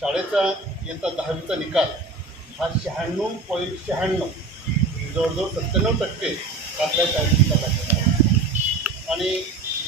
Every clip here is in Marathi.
शाळेचा इयत्ता दहावीचा निकाल हा शहाण्णव पॉईंट शहाण्णव जवळजवळ सत्त्याण्णव टक्के आपल्या शाळेत निकाल लागलेला आणि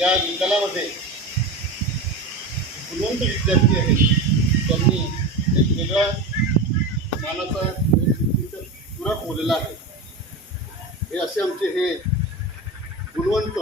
या निकालामध्ये गुणवंत विद्यार्थी आहेत. त्यांनी एक वेगळा मानाचा पुरा बोललेला आहे. हे असे आमचे हे गुणवंत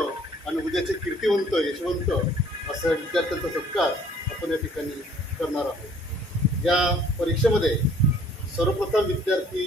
आणि उद्याचे कीर्तिवंत यशवंत असं विद्यार्थ्यांचा सत्कार आपण या ठिकाणी करणार आहोत. या परीक्षेमध्ये सर्वप्रथम विद्यार्थी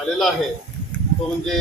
आलेला आहे. तो म्हणजे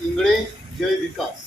इंगळे जय विकास.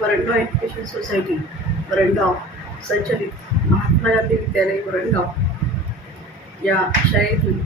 वरणगाव एज्युकेशन सोसायटी वरणगाव संचलित महात्मा गांधी विद्यालय वरणगाव या शाळेतून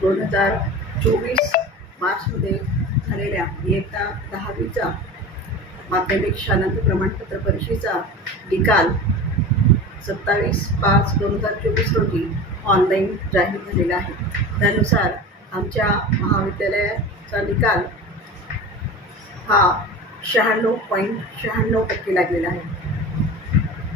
दोन हजार चोवीस मार्चमध्ये झालेल्या इयत्ता दहावीचा माध्यमिक शालांत प्रमाणपत्र परीक्षेचा निकाल सत्तावीस पाच दोन हजार चोवीस रोजी ऑनलाईन जाहीर झालेला आहे. त्यानुसार आमच्या महाविद्यालयाचा निकाल हा शहाण्णव पॉईंट शहाण्णव टक्के लागलेला आहे.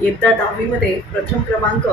इयत्ता दहावीमध्ये प्रथम क्रमांक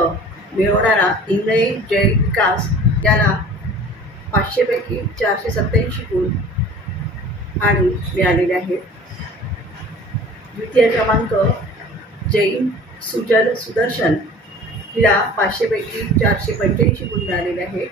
मिळवणारा इंगळे जय विकास याला पाचशेपैकी चारशे सत्त्याऐंशी गुण आणि मिळालेले आहेत. द्वितीय क्रमांक जैन सुजल सुदर्शन हिला पाचशेपैकी चारशे पंच्याऐंशी गुण मिळालेले आहेत.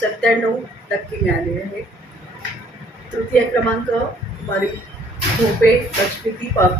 सत्त्याण्णव टक्के मिळालेले आहेत. तृतीय क्रमांक कुमारी भोपे लक्ष्मी दीपक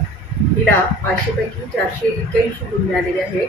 हिला पाचशेपैकी चारशे एक्क्याऐंशी गुण मिळालेले आहेत.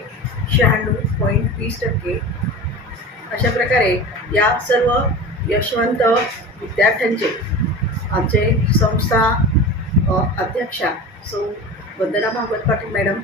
शहाण्णव पॉईंट वीस टक्के. अशा प्रकारे या सर्व यशवंत विद्यार्थ्यांचे आमचे संस्था अध्यक्षा सौ वंदना भागवत पाटील मॅडम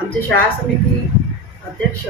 आमचे शाळा समिती अध्यक्ष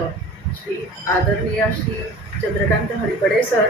श्री आदरणीय श्री चंद्रकांत हरिपडे सर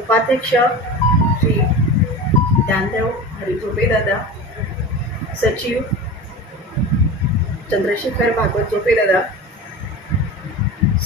उपाध्यक्ष श्री ज्ञानदेव हरिझोपे दादा सचिव चंद्रशेखर भागवत झोपे दादा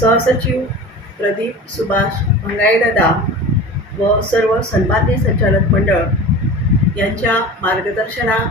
सहसचिव प्रदीप सुभाष भंगाळे दादा व सर्व सन्मान्य संचालक मंडळ यांच्या मार्गदर्शनाखाली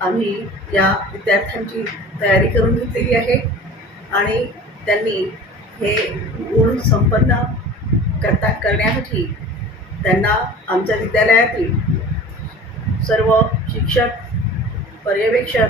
आम्ही या विद्यार्थ्यांची तयारी करून घेतलेली आहे आणि त्यांनी हे गुण संपन्न करता करण्यासाठी त्यांना आमच्या विद्यालयातील सर्व शिक्षक पर्यवेक्षक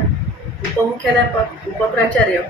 उपमुख्याध्यापक उपप्राचार्य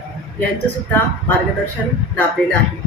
यांचंसुद्धा मार्गदर्शन लाभलेलं आहे.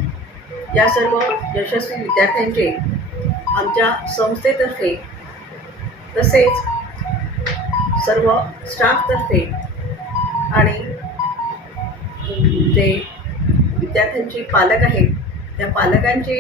या सर्व यशस्वी विद्यार्थ्यांचे आमच्या संस्थेतर्फे तसेच सर्व स्टाफतर्फे आणि जे विद्यार्थ्यांचे पालक आहेत त्या पालकांचे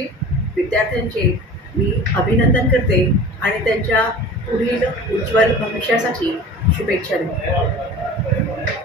विद्यार्थ्यांचे मी अभिनंदन करते आणि त्यांच्या पुढील उज्ज्वल भविष्यासाठी शुभेच्छा देते.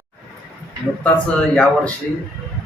नुकताच यावर्षी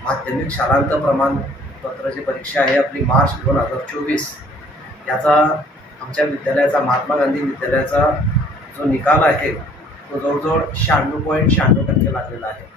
माध्यमिक शालांत प्रमाणपत्राची परीक्षा आहे आपली मार्च दोन हजार चोवीस. याचा आमच्या विद्यालयाचा महात्मा गांधी विद्यालयाचा जो निकाल आहे तो जवळजवळ शहाण्णव पॉईंट शहाण्णव टक्के लागलेला आहे.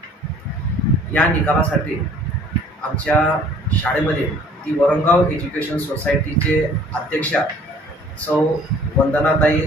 या निकालासाठी आमच्या शाळेमध्ये ती वरंगाव एज्युकेशन सोसायटीचे अध्यक्षा सौ वंदनाताई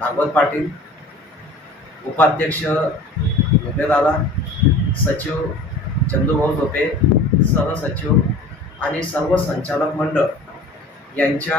भागवत पाटील उपाध्यक्ष दादा सचिव चंदूभाऊ झोपे सहसचिव आणि सर्व संचालक मंडळ यांच्या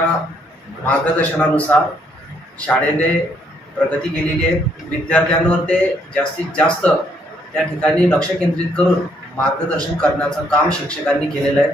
मार्गदर्शनानुसार शाळेने प्रगती केलेली आहे. विद्यार्थ्यांवर ते जास्तीत जास्त त्या ठिकाणी लक्ष केंद्रित करून मार्गदर्शन करण्याचं काम शिक्षकांनी केलेलं आहे.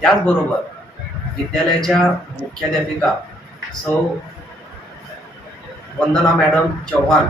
त्याचबरोबर विद्यालयाच्या मुख्याध्यापिका सौ वंदना मॅडम चव्हाण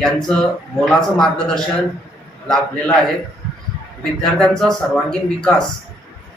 यांचं मोलाचं मार्गदर्शन लाभलेलं आहे. विद्यार्थ्यांचा सर्वांगीण विकास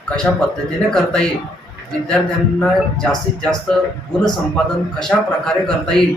कशा पद्धतीने करता येईल विद्यार्थ्यांना जास्तीत जास्त गुणसंपादन कशा प्रकारे करता येईल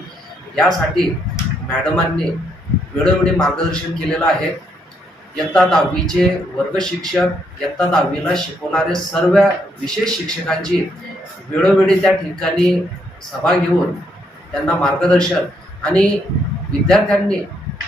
यासाठी मॅडमांनी वेळोवेळी मार्गदर्शन केलेलं आहे. इयत्ता दहावीचे वर्ग शिक्षक इयत्ता दहावीला शिकवणारे सर्व विशेष शिक्षकांची वेळोवेळी त्या ठिकाणी सभा घेऊन त्यांना मार्गदर्शन आणि विद्यार्थ्यांनी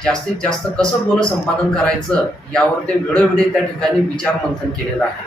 जास्तीत जास्त कसं गुण संपादन करायचं यावर ते वेळोवेळी त्या ठिकाणी विचार मंथन केलेलं आहे.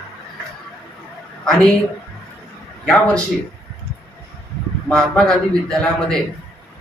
आणि यावर्षी महात्मा गांधी विद्यालयामध्ये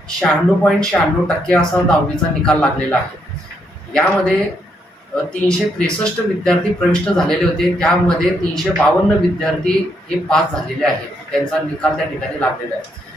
शहाण्णव पॉईंट शहाण्णव टक्के असा दहावीचा निकाल लागलेला आहे. यामध्ये तीनशे त्रेसष्ट विद्यार्थी प्रविष्ट झालेले होते. त्यामध्ये तीनशे बावन्न विद्यार्थी हे पास झालेले आहेत. त्यांचा निकाल त्या ठिकाणी लागलेला आहे.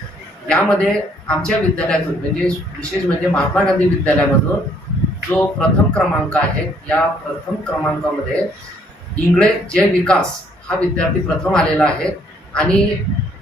यामध्ये आमच्या विद्यालयातून म्हणजे विशेष म्हणजे महात्मा गांधी विद्यालयामधून जो प्रथम क्रमांक आहे या प्रथम क्रमांकामध्ये इंगळे जय विकास हा विद्यार्थी प्रथम आलेला आहे. आणि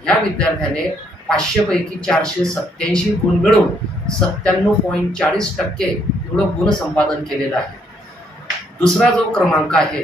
या विद्यार्थ्याने पाचशेपैकी चारशे सत्याऐंशी गुण मिळवून सत्त्याण्णव पॉईंट चाळीस टक्के एवढं गुण संपादन केलेलं आहे. दुसरा जो क्रमांक आहे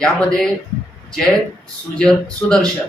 यामध्ये जय सुजन सुदर्शन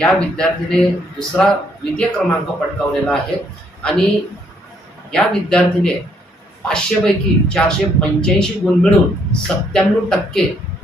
या विद्यार्थीने दुसरा द्वितीय क्रमांक पटकावलेला आहे आणि या विद्यार्थीने पाचशेपैकी चारशे पंच्याऐंशी गुण मिळून सत्त्याण्णव टक्के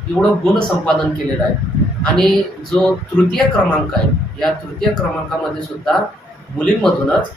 एवढं गुण संपादन केलेलं आहे. आणि जो तृतीय क्रमांक आहे या तृतीय क्रमांकामध्ये सुद्धा मुलींमधूनच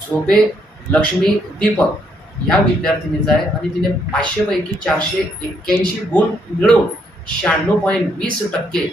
झोपे लक्ष्मी दीपक या विद्यार्थिनीचा आहे आणि तिने पाचशेपैकी चारशे एक्क्याऐंशी गुण मिळवून शहाण्णव पॉईंट वीस टक्के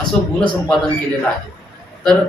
असं गुणसंपादन केलेलं आहे. तर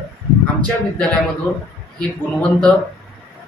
आमच्या विद्यालयामधून हे गुणवंत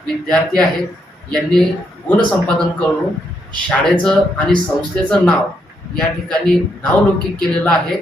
विद्यार्थी आहेत. यांनी गुणसंपादन करून शाळेचं आणि संस्थेचं नाव या ठिकाणी नावलौकिक केलेलं आहे.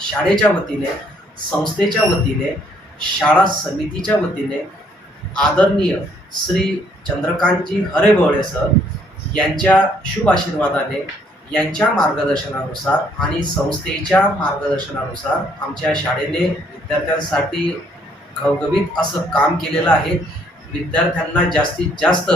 शाळेच्या वतीने संस्थेच्या वतीने शाळा समितीच्या वतीने आदरणीय श्री चंद्रकांतजी हरेबवळे सर यांच्या शुभ आशीर्वादाने यांच्या मार्गदर्शनानुसार आणि संस्थेच्या मार्गदर्शनानुसार आमच्या शाळेने विद्यार्थ्यांसाठी घवघवीत असं काम केलेलं आहे. विद्यार्थ्यांना जास्तीत जास्त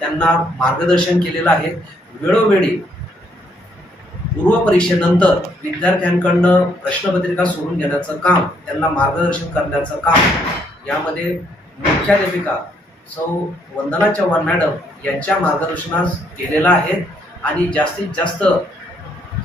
त्यांना मार्गदर्शन केलेलं आहे. वेळोवेळी पूर्वपरीक्षेनंतर विद्यार्थ्यांकडनं प्रश्नपत्रिका सोडून घेण्याचं काम त्यांना मार्गदर्शन करण्याचं काम यामध्ये मुख्याध्यापिका सौ वंदना चव्हाण मॅडम यांच्या मार्गदर्शनास केलेलं आहे. आणि जास्तीत जास्त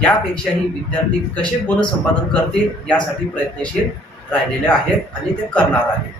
यापेक्षाही विद्यार्थी कसे गुण संपादन करतील यासाठी प्रयत्नशील राहिलेले आहेत आणि ते करणार आहेत.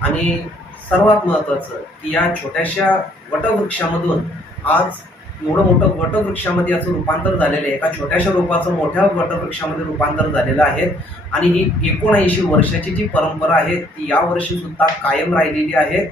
आणि सर्वात महत्त्वाचं की या छोट्याशा वटवृक्षामधून आज एवढं मोठं वटवृक्षामध्ये याचं रूपांतर झालेलं आहे. एका छोट्याशा रोपाचं मोठ्या वटवृक्षामध्ये रूपांतर झालेलं आहे. आणि ही एकोणऐंशी वर्षाची जी परंपरा आहे ती यावर्षीसुद्धा कायम राहिलेली आहे.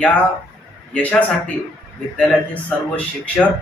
या यशासाठी विद्यालयातील सर्व शिक्षक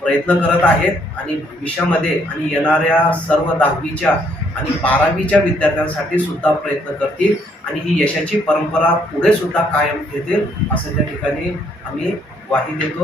प्रयत्न करत आहेत आणि भविष्यामध्ये आणि येणाऱ्या सर्व दहावीच्या आणि बारावीच्या विद्यार्थ्यांसाठी सुद्धा प्रयत्न करतील आणि ही यशाची परंपरा पुढे सुद्धा कायम ठेवतील असं त्या ठिकाणी आम्ही ग्वाही देतो.